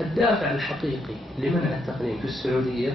الدافع الحقيقي لمنع التقنين في السعودية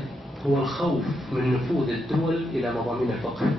هو الخوف من نفوذ الدول إلى مضامين الفقه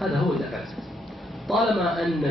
هذا هو الدافع طالما أن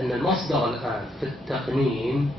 أن المصدر الآن في التقنين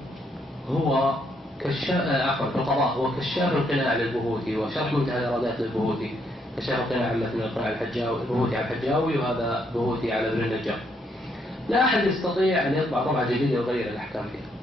هو كشاف عفوا في القضاء هو كشاف القناع للبهوتي وشرح منتهى الإرادات للبهوتي كشاف القناع مثل القناع الحجاوي البهوتي على الحجاوي وهذا بهوتي على ابن النجار. لا أحد يستطيع أن يطبع طبعة جديدة ويغير الأحكام فيها.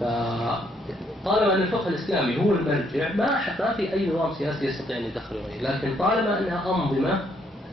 فطالما أن الفقه الإسلامي هو المرجع ما ما في أي نظام سياسي يستطيع أن يدخل ويغير لكن طالما أنها أنظمة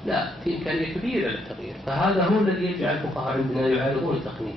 لا في إمكانية كبيرة للتغيير. فهذا هو الذي يجعل الفقهاء عندنا يعارضون التقنين.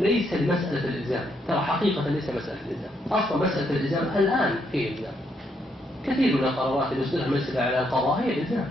ليس لمسألة الإلزام. ترى حقيقة ليس مسألة الإلزام. أصلا مسألة الإلزام الآن في إلزام. كثير من القرارات اللي يصدرها المجلس على القضاء هي إلزام.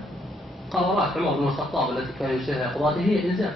قرارات عمر بن الخطاب التي كان يصدرها قضاته هي إلزام.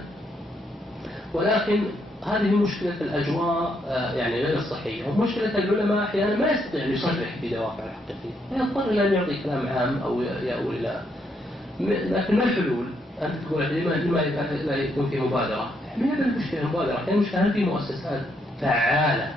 ولكن هذه مشكلة الأجواء آه، يعني غير الصحية ومشكلة العلماء أحيانا ما يستطيع أن يصرح بدوافع الحقيقية يضطر إلى أن يعطي كلام عام أو يأوي إلى لكن ما الحلول؟ أنت تقول لما لا يكون في مبادرة؟ من المشكلة المبادرة؟ كان المشكلة هل في مؤسسات فعالة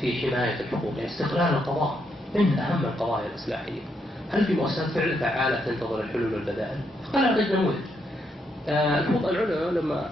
في حماية الحقوق؟ يعني استقلال القضاء من أهم القضايا الإصلاحية. هل في مؤسسات فعلا فعالة تنتظر الحلول والبدائل؟ قال أعطيك نموذج. آه العلماء لما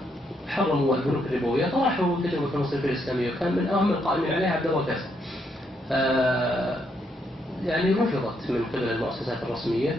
حرموا البنوك الربوية طرحوا تجربة المصرفية الإسلامية وكان من أهم القائمين عليها عبد الله فيصل. يعني رفضت من قبل المؤسسات الرسمية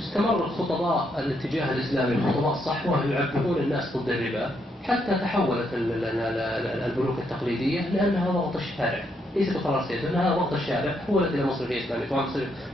استمر الخطباء الاتجاه الإسلامي الخطباء الصحوة يعبرون الناس ضد الربا حتى تحولت البنوك التقليدية لأنها ضغط الشارع. ليس بقرار سياسي لأنها ضغط الشارع. حولت إلى مصرفية إسلامية. طبعا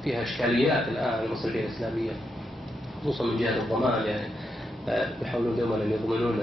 فيها إشكاليات الآن المصرفية الإسلامية خصوصا من جهة الضمان يعني. يحاولون دوما أن يضمنون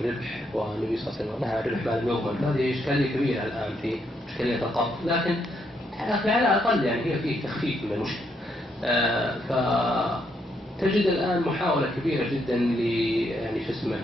الربح والنبي صلى الله عليه وسلم نهى الربح ما لم يضمن هذه إشكالية كبيرة الآن في إشكالية القبض لكن على الأقل يعني هي فيه تخفيف من المشكلة آه، فتجد الآن محاولة كبيرة جدا ل يعني شو اسمه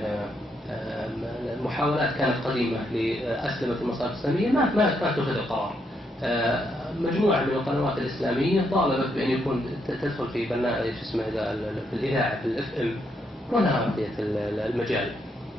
المحاولات كانت قديمة لأسلمة المصالح الإسلامية ما ما ما اتخذ القرار. آه، مجموعة من القنوات الإسلامية طالبت بأن يكون تدخل في برنامج شو اسمه في الإذاعة في الإف إم ولا أعطيت المجال.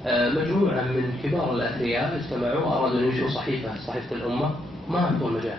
آه، مجموعة من كبار الأثرياء اجتمعوا وأرادوا أن ينشئوا صحيفة صحيفة الأمة ما أعطوا المجال.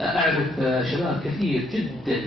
أعرف شباب كثير جدا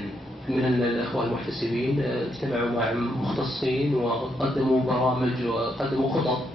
من الأخوة المحتسبين اجتمعوا مع مختصين وقدموا برامج وقدموا خطط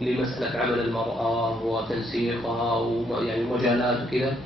لمسألة عمل المرأة وتنسيقها ويعني مجالات وكذا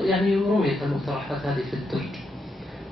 يعني رميت المقترحات هذه في الدرج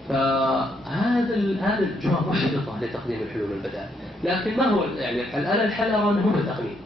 فهذا هذا الجواب محبطة لتقديم الحلول والبدائل. لكن ما هو يعني؟ أنا الحل أرى أنه هو التقنين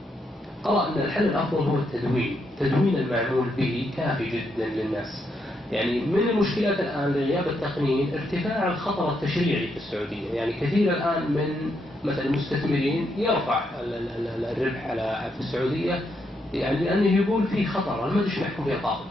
أرى أن الحل الأفضل هو التدوين. تدوين المعمول به كافي جدا للناس. يعني من المشكلات الآن لغياب التقنين؟ ارتفاع الخطر التشريعي في السعودية. يعني كثير الآن من مثلا المستثمرين يرفع الربح على في السعودية. يعني لأنه يقول في خطر. أنا ما أدري يحكم فيه القاضي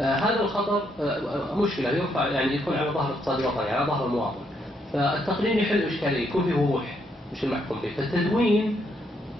هذا الخطر آه، مشكلة يرفع يعني يكون على ظهر الاقتصاد الوطني على ظهر المواطن فالتقنين يحل إشكالية يكون فيه وضوح مش المحكوم به. فالتدوين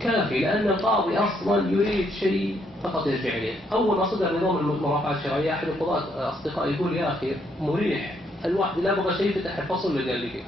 كافي لأن القاضي أصلا يريد شيء فقط يرجع إليه. أول ما صدر نظام المرافعات الشرعية أحد القضاة أصدقائي يقول يا أخي مريح. الواحد لا بغى شيء فتح الفصل اللي قال لي فيه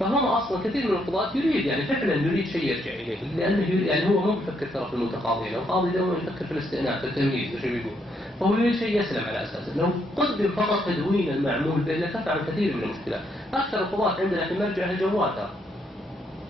فهم أصلا كثير من القضاة يريد يعني فعلا يريد شيء يرجع إليه. لأنه يعني هو مو بيفكر ترى في المتقاضين، القاضي دائما يفكر في الاستئناف في التمييز وش بيقول. يريد شيء يسلم على اساسه، لو قدم فقط تدوين المعمول لكفى عن كثير من المشكلات، أكثر القضاة عندنا في المرجع الجوال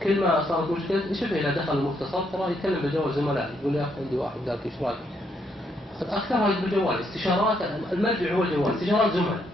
كل ما صارت مشكلة شوف إذا دخل المختصر ترى يتكلم بجوال زملائه يقول يا أخي عندي واحد قال إيش رأيك؟ أكثرها بالجوال استشارات المرجع هو الجوال استشارات زملاء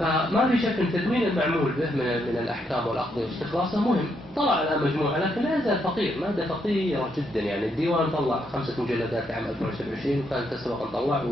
فما في شك أن تدوين المعمول به من الأحكام والأقضية واستخلاصه مهم. طلع على مجموعة لكن لا يزال فقير. مادة فقيرة جدا. يعني الديوان طلع خمسة مجلدات عام 2027 وكان أن طلع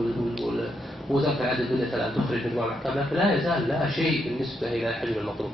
ووزاره العدل بدات الآن تخرج مجموعه الأحكام لكن لا يزال لا شيء بالنسبة إلى الحجم المطلوب.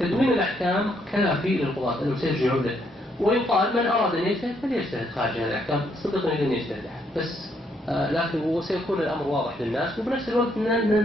تدوين الأحكام كافي للقضاة أنهم سيرجعون له. ويقال من أراد أن يجتهد فليجتهد خارج هذه الأحكام. صدقني لن يجتهد أحد. بس لكن وسيكون الأمر واضح للناس وبنفس الوقت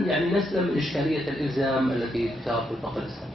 يعني نسلم من إشكالية الإلزام التي تثار في الفقه الإسلامي